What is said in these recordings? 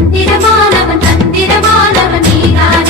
தந்திரமானவன் தந்திரமானவன் நீதானே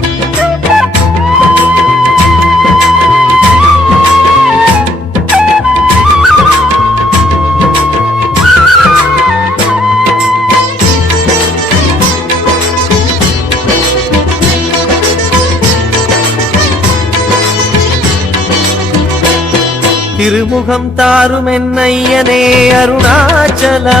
திருமுகம் தாரும் என்னையனே அருணாச்சலா.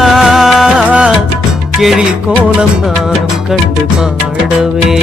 எழில் கோலம் நானும் கண்டு பாடவே.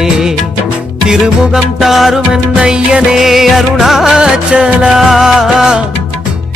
திருமுகம் தாரும் என்னையனே அருணாச்சலா.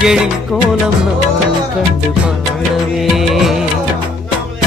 எழில் கோலம் நானும் கண்டு பாடவே.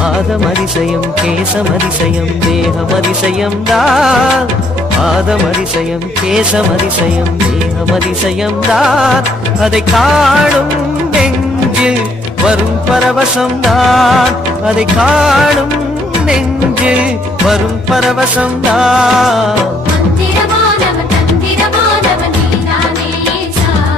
பாதமதிசயம் கேசமதிசயம் தேகமதிசயம் தான் பாதமதிசயம் கேசமதிசயம் தேகமதிசயம் தான் அதை காணும் நெஞ்சில் வரும் பரவசம் தான் அதை காணும் நெஞ்சில் வரும் பரவசம் தான்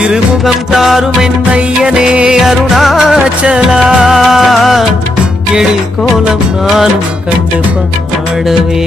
திருமுகம் தாரும் என்னையனே அருணாச்சலா. எழில் கோலம் நானும் கண்டு பாடவே.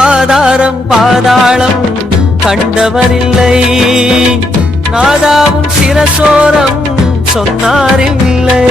பாதாரம் பாதாளம் கண்டவரில்லை. நாதாவும் சிரசோரம் சொன்னாரில்லை.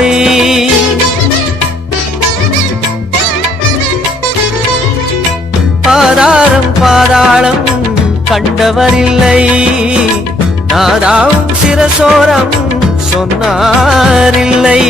பாதாரம் பாதாளம் கண்டவரில்லை. நாதாவும் சிரசோரம் சொன்னாரில்லை.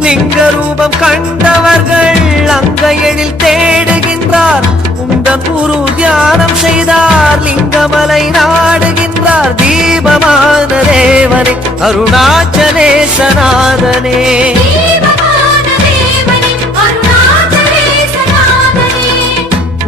லிங்க ரூபம் கண்டவர்கள் அங்க எழில் தேடுகின்றார். உந்தன் குரு தியானம் செய்தார். லிங்கமலை நாடுகின்றார். தீபமான தேவனே தேவனே அருணாச்சலேசநாதனே.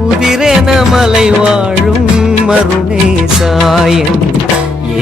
உதிரென மலை வாழும் மருணேசாயன்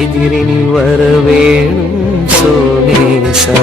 எதிரில் வர வேணும் சோனேசா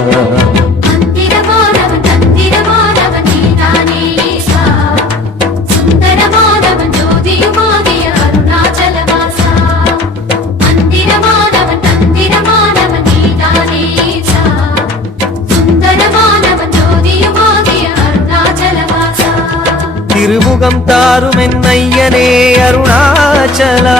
சுகம் தாரும் என்னையனே அருணாச்சலா.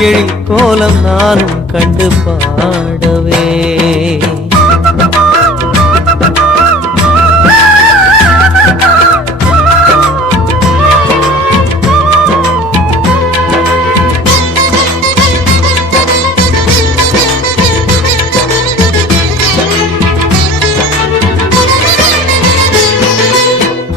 எழில் கோலம் நானும் கண்டு பாடவே.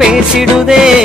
பேசிடுதே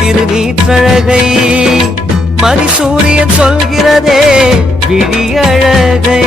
திருநீற்றழகை. மதிசூரியன் சொல்கிறதே விழியழகை.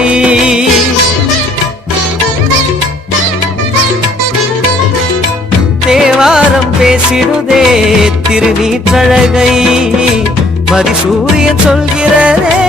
தேவாரம் பேசிடுதே திருநீற்றழகை. மதிசூரியன் சொல்கிறதே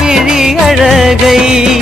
விழி அழகை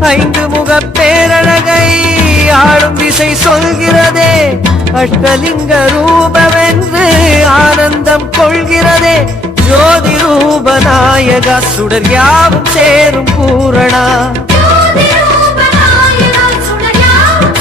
ஐந்து முகப் பேரழகை ஆளும் திசை சொல்கிறதே. அஷ்டலிங்க ரூபவென்று ஆனந்தம் கொள்கிறதே. ஜோதி ரூபநாயகா சுடர் யாவும் சேரும் பூரணா.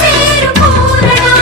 சேரும் பூரணா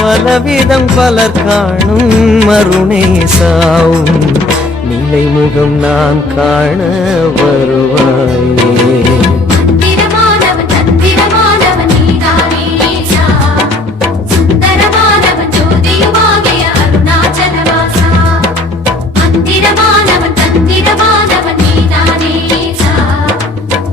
பலவிதம் பலர் காணும் மருணேசாவும் நிலை முகம் நான் காண வருவாயே.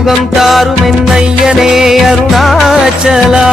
திருமுகம் தாரும் என்னையனே அருணாச்சலா.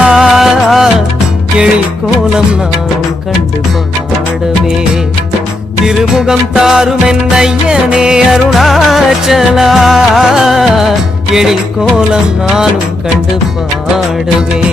எழில் நானும் கண்டு பாடவே திருமுகம் தாரும் என்னையனே அருணாச்சலா. எழில்கோலம் நானும் கண்டு பாடவே.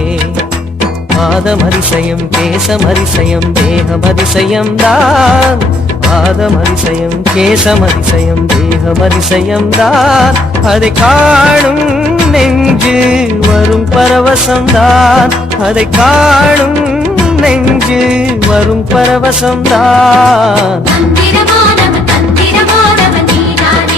பாதமரிசயம் கேசமரிசயம் தேகமரிசயம் தான். பாதமரிசயம் கேசமரிசயம் தேகமரிசயம் தான். அதை காணும் நெஞ்சு வரும் பரவசம்தான். அதை காணும் நெஞ்சு வரும் பரவசம்தான். மந்திரமானவன்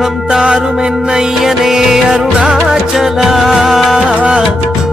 சுகம் தாரும் என்னையனே அருணாச்சலா.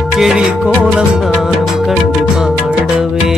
கிழி கோலம் நானும் கண்டு பாடவே.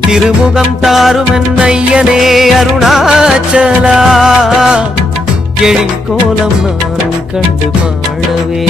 திருமுகம் தாரும் என்னையனே அருணாச்சலா. கிழி கோலம் நானும் கண்டு பாடவே.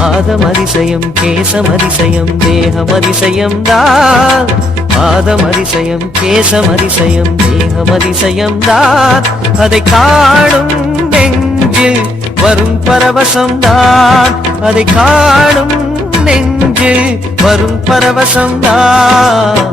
பாதமதிசயம் கேசமதிசயம் தேகமதிசயம் தான் பாதமதிசயம் கேசமதிசயம் தேகமதிசயம் தான் அதை காணும் நெஞ்சில் வரும் பரவசம் தான் அதை காணும் நெஞ்சில் வரும் பரவசம் தான்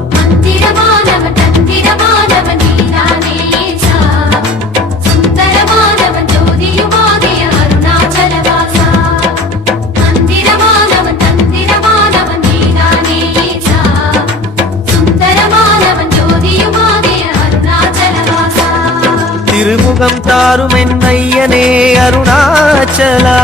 திருமுகம் தாரும் என்னையனே அருணாச்சலா.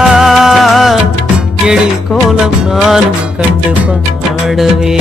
எழில் கோலம் நானும் கண்டு பாடவே.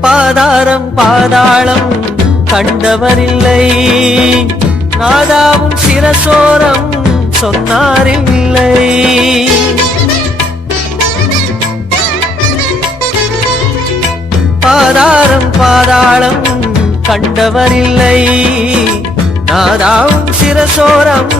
பாதாரம் பாதாளம் கண்டவரில்லை. நாதாவும் சிரசோரம் சொன்னாரில்லை. பாதாரம் பாதாளம் கண்டவரில்லை. நாதாவும் சிரசோரம்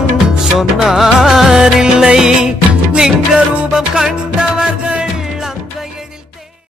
சொன்னாரில்லை. லிங்க ரூபம் கண்டவர்கள்